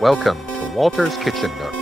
Welcome to Walter's Kitchen Nook.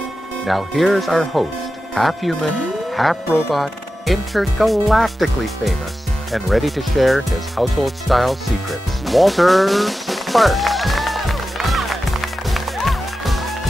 Now here's our host, half human, half robot, intergalactically famous, and ready to share his household style secrets, Walter Sparks.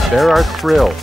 There are thrills.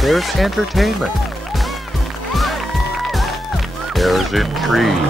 There's entertainment. There's intrigue.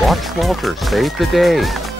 Watch Walter save the day.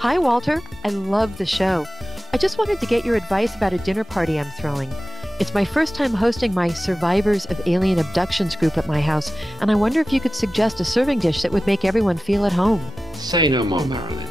Hi, Walter. I love the show. I just wanted to get your advice about a dinner party I'm throwing. It's my first time hosting my Survivors of Alien Abductions group at my house, and I wonder if you could suggest a serving dish that would make everyone feel at home. Say no more, Marilyn.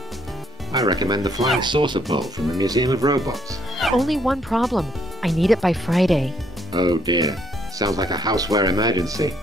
I recommend the flying saucer bowl from the Museum of Robots. Only one problem. I need it by Friday. Oh dear. Sounds like a houseware emergency.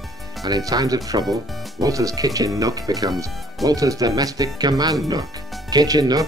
And in times of trouble, Walter's Kitchen Nook becomes Walter's Domestic Command Nook. Kitchen Nook,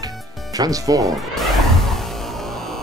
transform.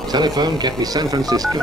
Telephone, get me San Francisco.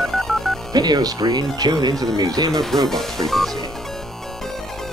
Video screen, tune into the Museum of Robots frequency.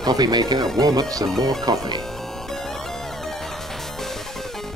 Coffee maker, warm up some more coffee.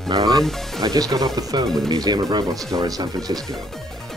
Marilyn, I just got off the phone with the Museum of Robots store in San Francisco.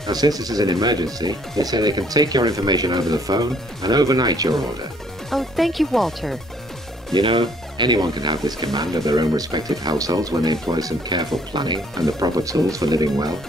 Now, since this is an emergency, they say they can take your information over the phone and overnight your order. Oh, thank you, Walter. You know, anyone can have this command of their own respective households when they employ some careful planning and the proper tools for living well.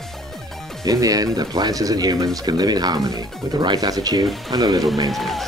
In the end, appliances and humans can live in harmony with the right attitude and a little maintenance.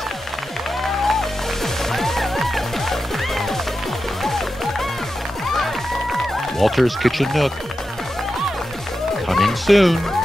Walter's Kitchen Nook. Coming soon.